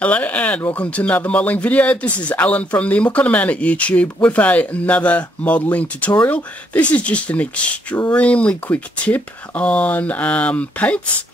Hello and welcome to another modelling video. This is Alan from the Mokanaman at YouTube with a, another modelling tutorial. This is just an extremely quick tip on um, paints.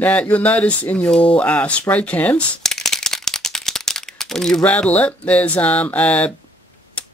Now you'll notice in your uh, spray cans when you rattle it there's um, a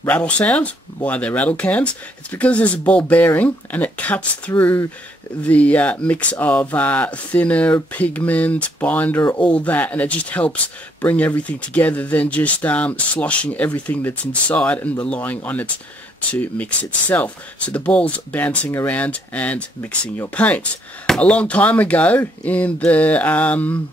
rattle sound. Why they're rattle cans? It's because there's a ball bearing and it cuts through the uh, mix of uh, thinner, pigment, binder, all that and it just helps bring everything together than just um, sloshing everything that's inside and relying on it to mix itself. So the ball's bouncing around and mixing your paint. A long time ago in the um,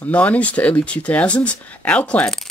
90s to early 2000s, Alclad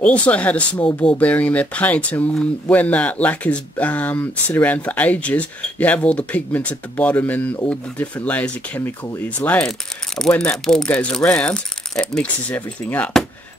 also had a small ball bearing in their paint and when that lacquers um, sit around for ages you have all the pigments at the bottom and all the different layers of chemical is layered. When that ball goes around it mixes everything up.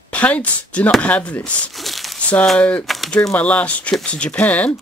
Paints do not have this. So during my last trip to Japan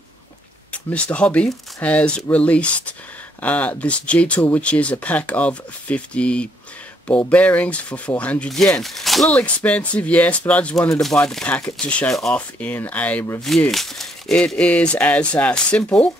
Mr. Hobby has released uh, this G-Tool which is a pack of 50 ball bearings for 400 yen. A little expensive, yes, but I just wanted to buy the packet to show off in a review. It is as uh, simple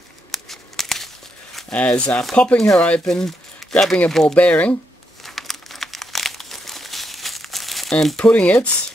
as uh, popping her open, grabbing a ball bearing, and putting it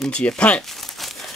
into your paint.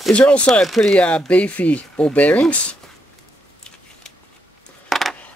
These are also pretty uh, beefy ball bearings.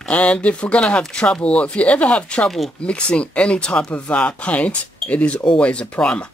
And if we're going to have trouble, if you ever have trouble mixing any type of uh, paint, it is always a primer.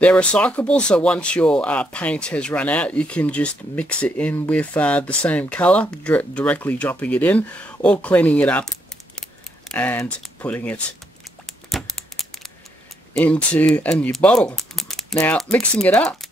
They're recyclable, so once your uh, paint has run out, you can just mix it in with uh, the same colour, directly dropping it in, or cleaning it up and putting it into a new bottle. Now, mixing it up,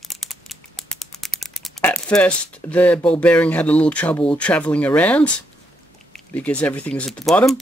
at first the ball bearing had a little trouble travelling around, because everything is at the bottom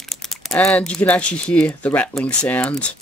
and you can actually hear the rattling sound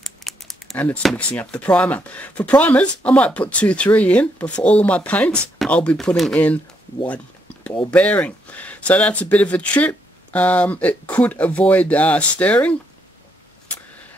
and it's mixing up the primer. For primers, I might put two, three in, but for all of my paints, I'll be putting in one ball bearing. So that's a bit of a trip. Um, it could avoid uh, stirring,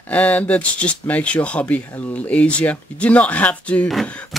and that just makes your hobby a little easier. You do not have to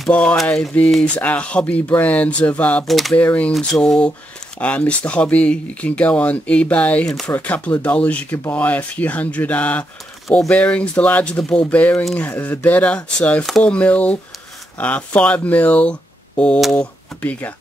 buy these uh, hobby brands of uh, ball bearings or uh, Mr. Hobby. You can go on eBay and for a couple of dollars you can buy a few hundred uh, ball bearings. The larger the ball bearing, the better. So 4 mil, uh, 5 mil, or bigger.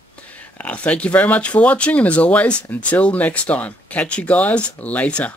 Uh, thank you very much for watching, and as always, until next time, catch you guys later.